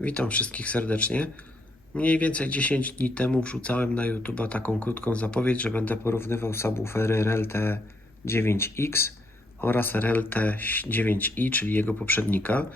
Witam wszystkich serdecznie. Mniej więcej 10 dni temu wrzucałem na YouTube'a taką krótką zapowiedź, że będę porównywał subwoofery RLT 9X oraz RLT 9i, czyli jego poprzednika.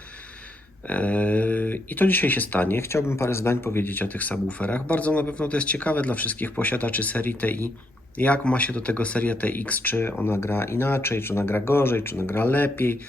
Eee, I to dzisiaj się stanie. Chciałbym parę zdań powiedzieć o tych subwooferach. Bardzo na pewno to jest ciekawe dla wszystkich posiadaczy serii TI. Jak ma się do tego seria TX? Czy ona gra inaczej, czy ona gra gorzej, czy ona gra lepiej?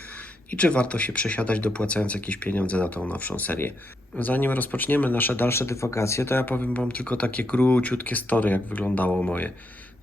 I czy warto się przesiadać, dopłacając jakieś pieniądze na tą nowszą serię? Zanim rozpoczniemy nasze dalsze dywagacje, to ja powiem Wam tylko takie króciutkie story, jak wyglądało moje.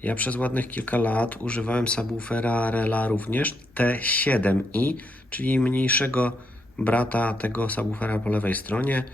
Ja przez ładnych kilka lat używałem subwoofera Rela również T7i, czyli mniejszego brata tego subwoofera po lewej stronie.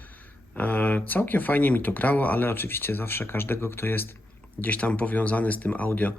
E, Całkiem fajnie mi to grało, ale oczywiście zawsze każdego, kto jest gdzieś tam powiązany z tym audio,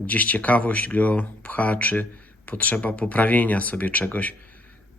gdzieś ciekawość go pcha, czy potrzeba poprawienia sobie czegoś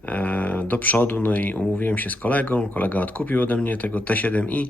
e, do przodu. No i umówiłem się z kolegą, kolega odkupił ode mnie tego T7i,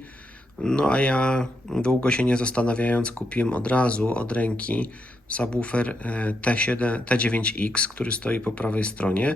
no a ja długo się nie zastanawiając kupiłem od razu od ręki subwoofer e, T7, T9X, który stoi po prawej stronie.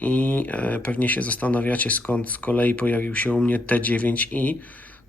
I e, pewnie się zastanawiacie, skąd z kolei pojawił się u mnie T9i.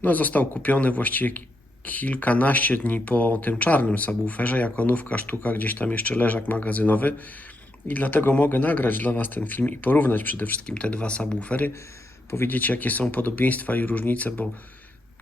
No, został kupiony właściwie kilkanaście dni po tym czarnym subwooferze, jako nówka sztuka, gdzieś tam jeszcze leżak magazynowy. I dlatego mogę nagrać dla Was ten film i porównać przede wszystkim te dwa subwoofery, powiedzieć jakie są podobieństwa i różnice, bo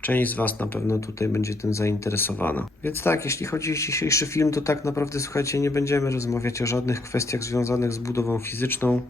część z Was na pewno tutaj będzie tym zainteresowana. Więc tak, jeśli chodzi o dzisiejszy film, to tak naprawdę słuchajcie, nie będziemy rozmawiać o żadnych kwestiach związanych z budową fizyczną.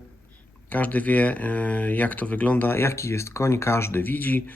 Każdy wie, e, jak to wygląda, jaki jest koń, każdy widzi.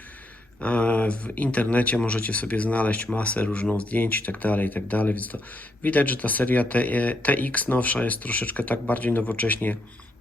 W internecie możecie sobie znaleźć masę różną zdjęć i tak dalej, i tak dalej, więc to widać, że ta seria T- e, TX nowsza jest troszeczkę tak bardziej nowocześnie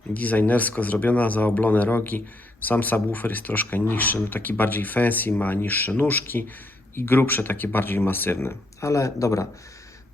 designersko zrobiona, zaoblone rogi. Sam subwoofer jest troszkę niższy, no taki bardziej fancy, ma niższe nóżki i grubsze, takie bardziej masywne. Ale dobra,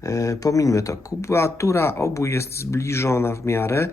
e, pomińmy to. Kubatura obu jest zbliżona w miarę.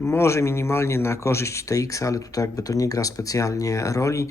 Może minimalnie na korzyść TX, ale tutaj jakby to nie gra specjalnie roli.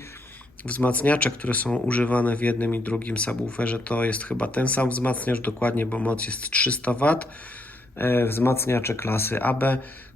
Wzmacniacze, które są używane w jednym i drugim subwooferze, to jest chyba ten sam wzmacniacz dokładnie, bo moc jest 300 W. E, Wzmacniacze klasy AB.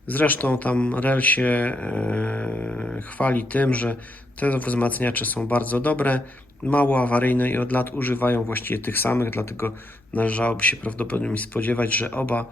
Zresztą tam REL się e, chwali tym, że te wzmacniacze są bardzo dobre, mało awaryjne i od lat używają właściwie tych samych, dlatego należałoby się prawdopodobnie spodziewać, że oba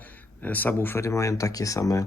e, subwoofery mają takie same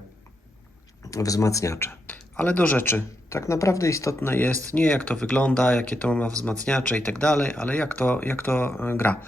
wzmacniacze. Ale do rzeczy. Tak naprawdę istotne jest nie jak to wygląda, jakie to ma wzmacniacze i tak dalej, ale jak to, jak to e, gra.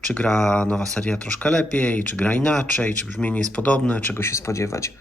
Czy gra nowa seria troszkę lepiej, czy gra inaczej, czy brzmienie jest podobne, czego się spodziewać.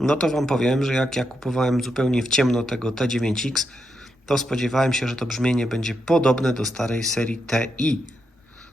No to Wam powiem, że jak ja kupowałem zupełnie w ciemno tego T9X, to spodziewałem się, że to brzmienie będzie podobne do starej serii TI.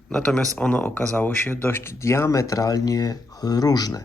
Natomiast ono okazało się dość diametralnie różne.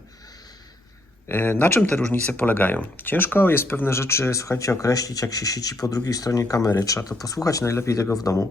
E, Na czym te różnice polegają? Ciężko jest pewne rzeczy, słuchajcie, określić, jak się sieci po drugiej stronie kamery. Trzeba to posłuchać najlepiej tego w domu.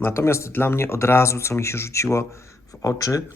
Natomiast dla mnie od razu, co mi się rzuciło w oczy,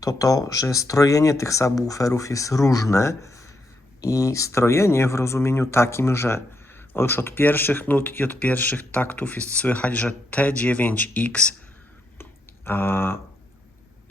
to to, że strojenie tych subwooferów jest różne i strojenie w rozumieniu takim, że już od pierwszych nut i od pierwszych taktów jest słychać, że T9X a,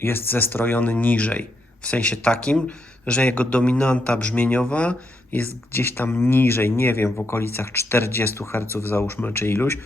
jest zestrojony niżej. W sensie takim, że jego dominanta brzmieniowa jest gdzieś tam niżej, nie wiem, w okolicach 40 Hz załóżmy, czy iluś.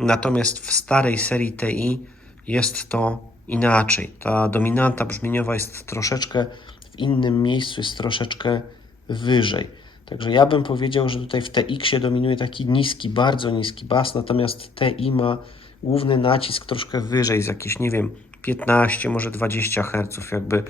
Natomiast w starej serii TI jest to inaczej. Ta dominanta brzmieniowa jest troszeczkę w innym miejscu, jest troszeczkę wyżej. Także ja bym powiedział, że tutaj w TX dominuje taki niski, bardzo niski bas, natomiast TI ma główny nacisk troszkę wyżej, z jakieś, nie wiem, 15, może 20 Hz, jakby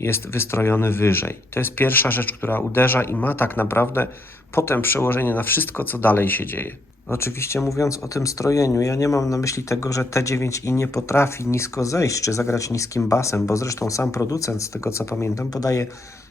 jest wystrojony wyżej. To jest pierwsza rzecz, która uderza i ma tak naprawdę potem przełożenie na wszystko, co dalej się dzieje. Oczywiście mówiąc o tym strojeniu, ja nie mam na myśli tego, że T9i nie potrafi nisko zejść czy zagrać niskim basem, bo zresztą sam producent, z tego co pamiętam, podaje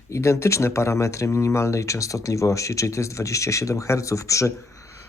identyczne parametry minimalnej częstotliwości, czyli to jest 27 Hz przy,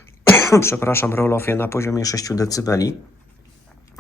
przepraszam, roll-offie na poziomie 6 dB.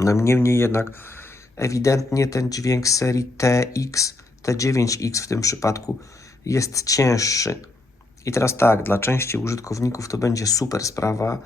No, niemniej jednak ewidentnie ten dźwięk serii TX, T9X w tym przypadku jest cięższy. I teraz tak, dla części użytkowników to będzie super sprawa,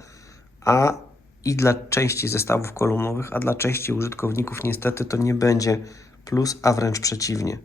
a i dla części zestawów kolumnowych, a dla części użytkowników niestety to nie będzie plus, a wręcz przeciwnie.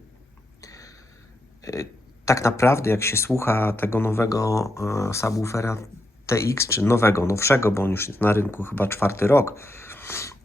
Y, Tak naprawdę, jak się słucha tego nowego e, subwoofera TX, czy nowego, nowszego, bo on już jest na rynku chyba czwarty rok,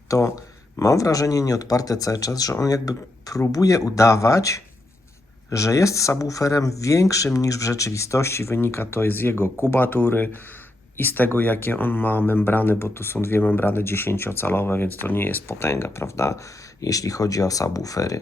to mam wrażenie nieodparte cały czas, że on jakby próbuje udawać, że jest subwooferem większym niż w rzeczywistości. Wynika to z jego kubatury i z tego, jakie on ma membrany, bo tu są dwie membrany 10-calowe, więc to nie jest potęga, prawda? Jeśli chodzi o subwoofery.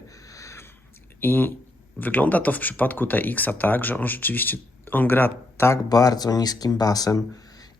I wygląda to w przypadku TX-a tak, że on rzeczywiście on gra tak bardzo niskim basem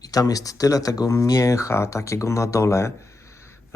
i tam jest tyle tego miecha takiego na dole,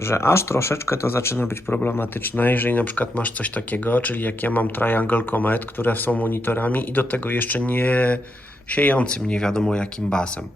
że aż troszeczkę to zaczyna być problematyczne, jeżeli na przykład masz coś takiego, czyli jak ja mam Triangle Comet, które są monitorami i do tego jeszcze nie siejącym nie wiadomo jakim basem.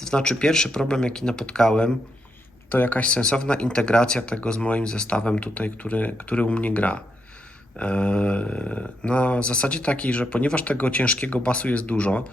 To znaczy pierwszy problem jaki napotkałem to jakaś sensowna integracja tego z moim zestawem tutaj, który, który u mnie gra. Eee, Na zasadzie takiej, że ponieważ tego ciężkiego basu jest dużo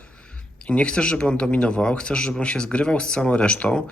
i nie chcesz, żeby on dominował, chcesz, żeby on się zgrywał z całą resztą,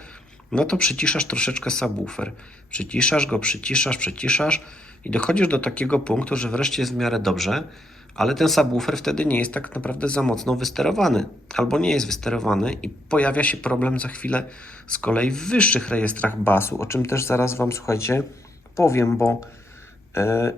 no to przyciszasz troszeczkę subwoofer. Przyciszasz go, przyciszasz, przyciszasz i dochodzisz do takiego punktu, że wreszcie jest w miarę dobrze, ale ten subwoofer wtedy nie jest tak naprawdę za mocno wysterowany, albo nie jest wysterowany i pojawia się problem za chwilę z kolei w wyższych rejestrach basu, o czym też zaraz Wam, słuchajcie, powiem, bo e,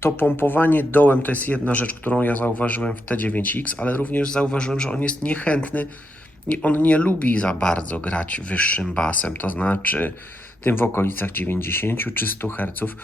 to pompowanie dołem to jest jedna rzecz, którą ja zauważyłem w T9X, ale również zauważyłem, że on jest niechętny on nie lubi za bardzo grać wyższym basem, to znaczy tym w okolicach 90 czy 100 Hz,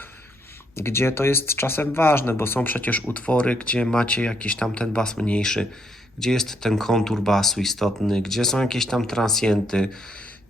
gdzie to jest czasem ważne, bo są przecież utwory, gdzie macie jakiś tam ten bas mniejszy, gdzie jest ten kontur basu istotny, gdzie są jakieś tam transienty,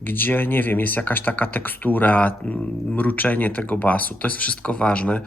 gdzie nie wiem, jest jakaś taka tekstura, mm, mruczenie tego basu, to jest wszystko ważne,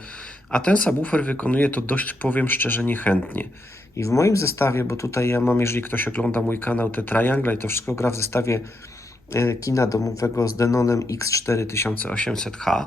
a ten subwoofer wykonuje to dość, powiem szczerze, niechętnie. I w moim zestawie, bo tutaj ja mam, jeżeli ktoś ogląda mój kanał, te Triangle i to wszystko gra w zestawie e, kina domowego z Denonem X4800H.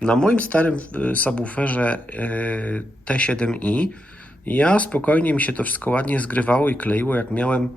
Na moim starym e, subwooferze e, T7i ja spokojnie mi się to wszystko ładnie zgrywało i kleiło, jak miałem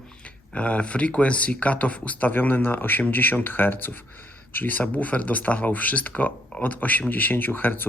frequency cutoff ustawiony na 80 Hz. Czyli subwoofer dostawał wszystko od 80 Hz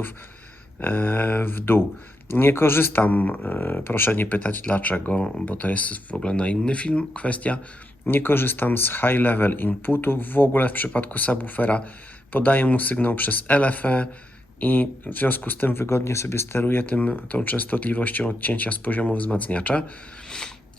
w dół. Nie korzystam, e, proszę nie pytać dlaczego, bo to jest w ogóle na inny film kwestia. Nie korzystam z high level inputu w ogóle w przypadku subwoofera. Podaję mu sygnał przez LFE i w związku z tym wygodnie sobie steruję tym, tą częstotliwością odcięcia z poziomu wzmacniacza.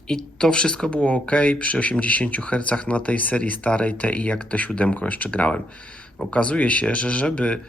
I to wszystko było ok przy 80 Hz na tej serii starej TI, jak T7 jeszcze grałem. Okazuje się, że żeby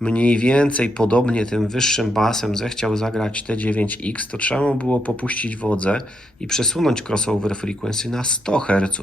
mniej więcej podobnie tym wyższym basem zechciał zagrać T9X, to trzeba mu było popuścić wodze i przesunąć crossover frequency na 100 Hz.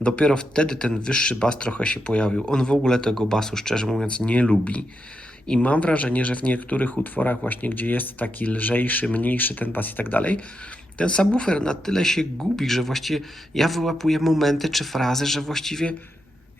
Dopiero wtedy ten wyższy bas trochę się pojawił. On w ogóle tego basu, szczerze mówiąc, nie lubi. I mam wrażenie, że w niektórych utworach, właśnie gdzie jest taki lżejszy, mniejszy ten bas i tak dalej, ten subwoofer na tyle się gubi, że właściwie ja wyłapuję momenty czy frazy, że właściwie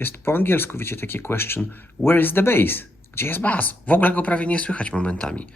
jest po angielsku, wiecie, takie question, where is the bass? Gdzie jest bas? W ogóle go prawie nie słychać momentami.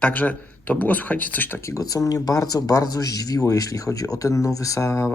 Także to było, słuchajcie, coś takiego, co mnie bardzo, bardzo zdziwiło, jeśli chodzi o ten nowy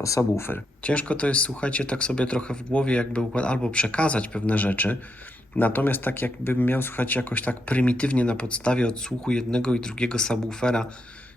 subwoofer. Ciężko to jest, słuchajcie, tak sobie trochę w głowie jakby albo przekazać pewne rzeczy, natomiast tak jakbym miał, słuchajcie, jakoś tak prymitywnie na podstawie odsłuchu jednego i drugiego subwoofera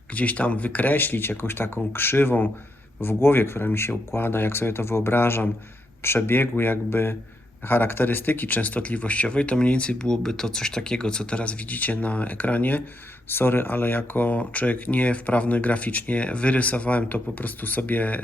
gdzieś tam wykreślić jakąś taką krzywą w głowie, która mi się układa, jak sobie to wyobrażam, przebiegu jakby charakterystyki częstotliwościowej, to mniej więcej byłoby to coś takiego, co teraz widzicie na ekranie. Sorry, ale jako człowiek niewprawny graficznie wyrysowałem to po prostu sobie e,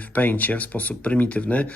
w pęcie w sposób prymitywny,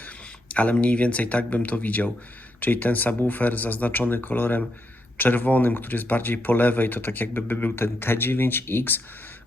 ale mniej więcej tak bym to widział. Czyli ten subwoofer zaznaczony kolorem czerwonym, który jest bardziej po lewej, to tak jakby by był ten T9X,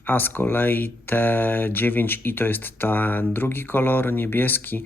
a z kolei T9i to jest ten drugi kolor, niebieski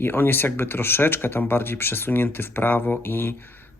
i on jest jakby troszeczkę tam bardziej przesunięty w prawo i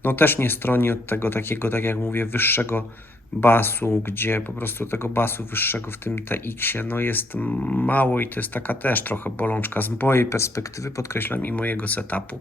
no też nie stroni od tego takiego, tak jak mówię, wyższego basu, gdzie po prostu tego basu wyższego w tym TX-ie no jest mało i to jest taka też trochę bolączka z mojej perspektywy, podkreślam, i mojego setupu.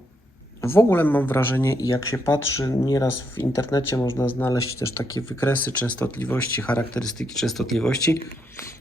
W ogóle mam wrażenie, i jak się patrzy, nieraz w internecie można znaleźć też takie wykresy częstotliwości, charakterystyki częstotliwości,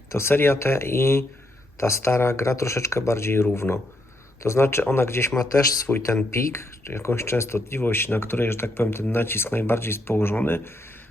to seria TI, ta stara, gra troszeczkę bardziej równo. To znaczy ona gdzieś ma też swój ten pik, jakąś częstotliwość, na której, że tak powiem, ten nacisk najbardziej jest położony,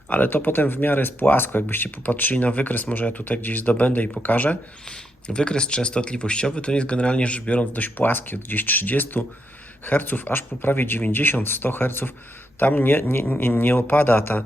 ale to potem w miarę jest płasko. Jakbyście popatrzyli na wykres, może ja tutaj gdzieś zdobędę i pokażę, Wykres częstotliwościowy to jest generalnie rzecz biorąc dość płaski, od gdzieś 30 Hz aż po prawie 90-100 Hz. Tam nie, nie, nie, nie opada ta,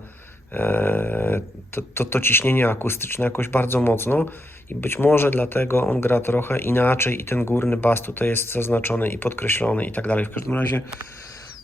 e, to, to, to ciśnienie akustyczne jakoś bardzo mocno i być może dlatego on gra trochę inaczej i ten górny bas tutaj jest zaznaczony i podkreślony i tak dalej. W każdym razie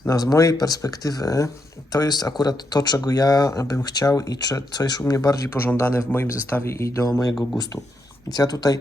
no, z mojej perspektywy to jest akurat to, czego ja bym chciał i czy, co jest u mnie bardziej pożądane w moim zestawie i do mojego gustu. Więc ja tutaj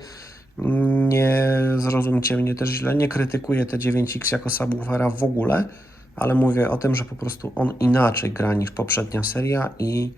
nie zrozumcie mnie też źle, nie krytykuję T9X jako subwoofera w ogóle, ale mówię o tym, że po prostu on inaczej gra niż poprzednia seria i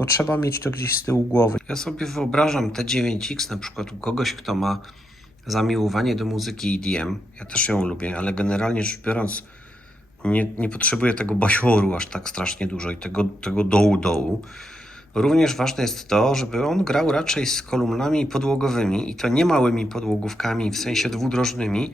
no trzeba mieć to gdzieś z tyłu głowy. Ja sobie wyobrażam T9X na przykład u kogoś, kto ma zamiłowanie do muzyki EDM. Ja też ją lubię, ale generalnie rzecz biorąc nie, nie potrzebuję tego basioru aż tak strasznie dużo i tego, tego dołu dołu. Również ważne jest to, żeby on grał raczej z kolumnami podłogowymi i to nie małymi podłogówkami w sensie dwudrożnymi,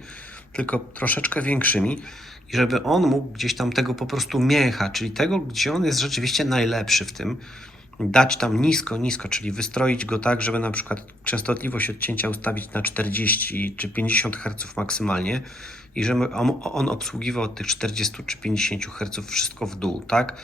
tylko troszeczkę większymi i żeby on mógł gdzieś tam tego po prostu miecha, czyli tego, gdzie on jest rzeczywiście najlepszy w tym, dać tam nisko, nisko, czyli wystroić go tak, żeby na przykład częstotliwość odcięcia ustawić na 40 czy 50 Hz maksymalnie i żeby on, obsługiwał od tych 40 czy 50 Hz wszystko w dół, tak?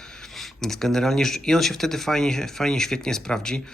Więc generalnie i on się wtedy fajnie, fajnie, świetnie sprawdzi.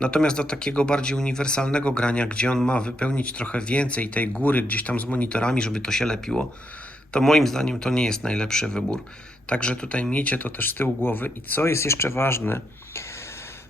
Natomiast do takiego bardziej uniwersalnego grania, gdzie on ma wypełnić trochę więcej tej góry gdzieś tam z monitorami, żeby to się lepiło, to moim zdaniem to nie jest najlepszy wybór. Także tutaj miejcie to też z tyłu głowy. I co jest jeszcze ważne,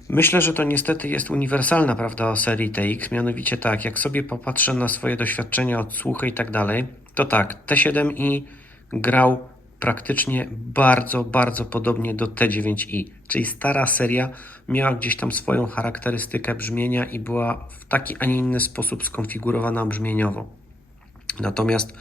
Myślę, że to niestety jest uniwersalna prawda o serii TX. Mianowicie tak, jak sobie popatrzę na swoje doświadczenia, odsłuchy i tak dalej, to tak, T7i grał praktycznie bardzo, bardzo podobnie do T9i. Czyli stara seria miała gdzieś tam swoją charakterystykę brzmienia i była w taki, a nie inny sposób skonfigurowana brzmieniowo. Natomiast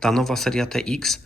ta nowa seria TX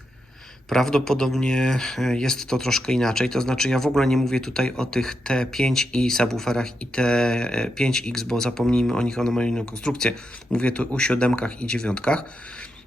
Prawdopodobnie e, jest to troszkę inaczej, to znaczy ja w ogóle nie mówię tutaj o tych T5 i subwooferach i T5X, bo zapomnijmy o nich, one mają inną konstrukcję. Mówię tu o siódemkach i dziewiątkach.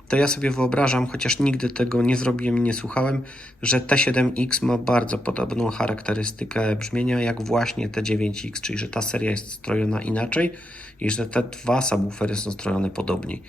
To ja sobie wyobrażam, chociaż nigdy tego nie zrobiłem i nie słuchałem, że T7X ma bardzo podobną charakterystykę brzmienia jak właśnie T9X, czyli że ta seria jest strojona inaczej i że te dwa subwoofery są strojone podobniej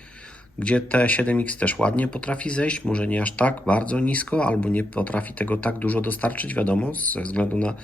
gdzie T7X też ładnie potrafi zejść, może nie aż tak bardzo nisko, albo nie potrafi tego tak dużo dostarczyć, wiadomo, ze względu na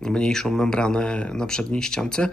mniejszą membranę na przedniej ściance.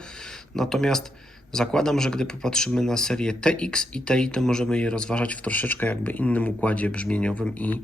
Natomiast zakładam, że gdy popatrzymy na serię TX i TI, to możemy je rozważać w troszeczkę jakby innym układzie brzmieniowym i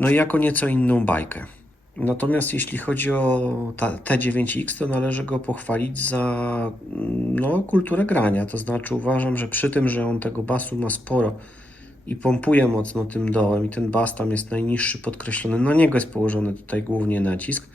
no i jako nieco inną bajkę. Natomiast jeśli chodzi o ta- T9X, to należy go pochwalić za mm, no, kulturę grania. To znaczy uważam, że przy tym, że on tego basu ma sporo i pompuje mocno tym dołem i ten bas tam jest najniższy, podkreślony, na niego jest położony tutaj głównie nacisk,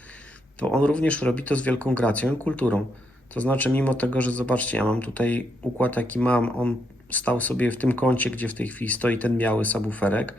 to on również robi to z wielką gracją i kulturą. To znaczy mimo tego, że zobaczcie, ja mam tutaj układ jaki mam, on stał sobie w tym kącie, gdzie w tej chwili stoi ten biały subwooferek,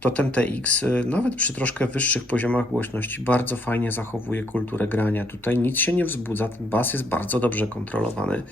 to ten TX y, nawet przy troszkę wyższych poziomach głośności bardzo fajnie zachowuje kulturę grania. Tutaj nic się nie wzbudza, ten bas jest bardzo dobrze kontrolowany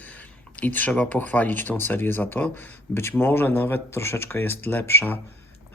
i trzeba pochwalić tą serię za to. Być może nawet troszeczkę jest lepsza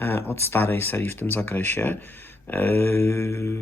e, od starej serii w tym zakresie, e,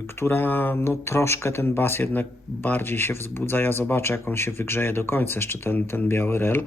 która no troszkę ten bas jednak bardziej się wzbudza. Ja zobaczę jak on się wygrzeje do końca, jeszcze ten, ten biały rel.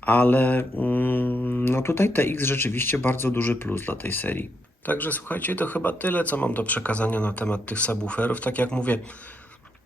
Ale mm, no tutaj TX rzeczywiście bardzo duży plus dla tej serii. Także słuchajcie, to chyba tyle, co mam do przekazania na temat tych subwooferów. Tak jak mówię,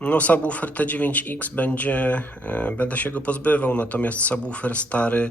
no subwoofer T9X będzie, e, będę się go pozbywał, natomiast subwoofer stary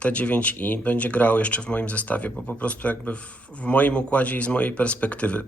T9i będzie grał jeszcze w moim zestawie, bo po prostu jakby w, w moim układzie i z mojej perspektywy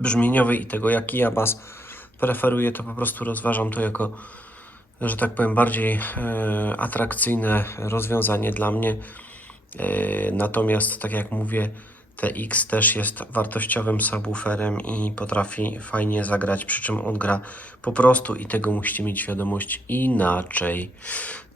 brzmieniowej i tego, jaki ja bas preferuję, to po prostu rozważam to jako, że tak powiem, bardziej e, atrakcyjne rozwiązanie dla mnie. E, natomiast, tak jak mówię, TX też jest wartościowym subwooferem i potrafi fajnie zagrać, przy czym on gra po prostu i tego musicie mieć świadomość inaczej.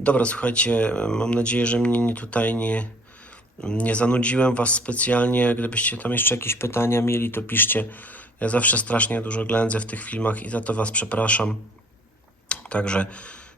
Dobra, słuchajcie, mam nadzieję, że mnie nie tutaj nie, nie zanudziłem Was specjalnie. Gdybyście tam jeszcze jakieś pytania mieli, to piszcie. Ja zawsze strasznie dużo ględzę w tych filmach i za to Was przepraszam. Także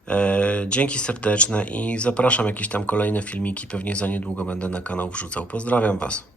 e, dzięki serdeczne i zapraszam jakieś tam kolejne filmiki. Pewnie za niedługo będę na kanał wrzucał. Pozdrawiam Was.